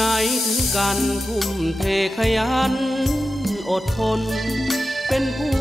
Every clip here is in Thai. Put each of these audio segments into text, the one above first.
ไหนถึงกันทุ่มเทขยัน อดทน เป็นผู้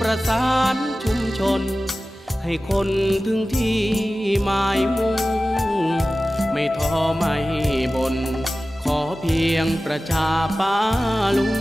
ประสานชุมชน ให้คนถึงที่หมายมุ่ง ไม่ท้อไม่บนขอเพียงประชาป้าลุง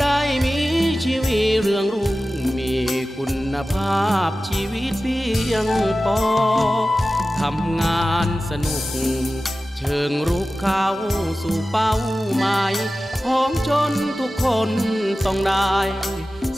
ได้มีชีวิตเรื่องรุ่ง มีคุณภาพชีวิตเพียงพอทำงานสนุก เชิงรุกเข้าสู่เป้าหมายของชนทุกคนต้องได้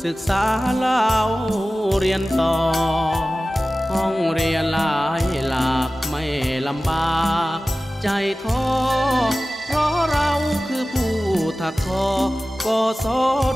ศึกษาเล่าเรียนต่อ ห้องเรียนหลายหลากไม่ลำบาก ใจท้อเพราะเราคือผู้ถักทอกศ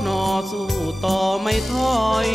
นอสู้ต่อไม่ถอย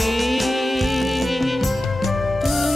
ถึง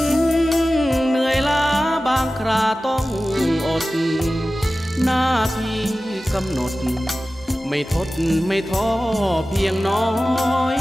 เหนื่อยล้าบางคราต้องอด หน้าที่กำหนด ไม่ทดไม่ท้อเพียงน้อย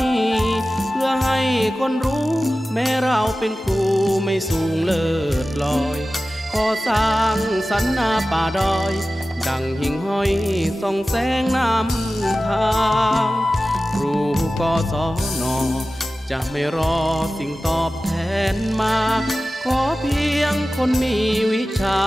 เพื่อให้คนรู้ แม้เราเป็นครูไม่สูงเลิศลอย ขอสร้างสรรนาป่าดอย ดังหิ่งห้อยส่องแสงนำทางครูก็สอนอจะไม่รอสิ่งตอบแทนมา ขอเพียงคนมีวิชา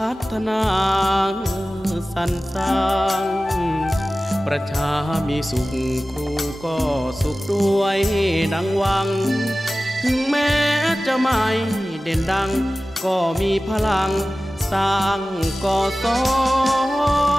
พัฒนาสรรสร้าง ประชามีสุขครูก็สุขด้วยดังวัง ถึงแม้จะไม่เด่นดัง ก็มีพลังสร้างก่อสร้าง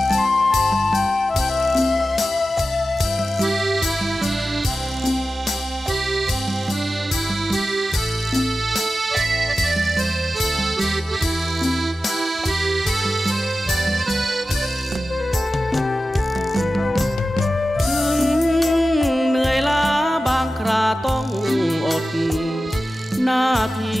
ที่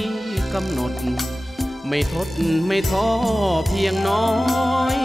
กำหนด ไม่ทดไม่ท้อเพียงน้อย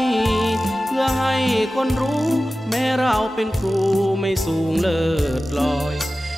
เพื่อให้คนรู้ แม้เราเป็นครูไม่สูงเลิศลอย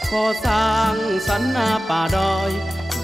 ขอสร้างสรรนาป่าดอย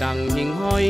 ดังหิ่งห้อย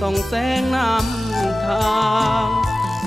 ส่องแสงนำทาง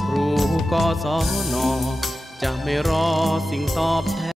ครูก็สอนอจะไม่รอสิ่งตอบแทน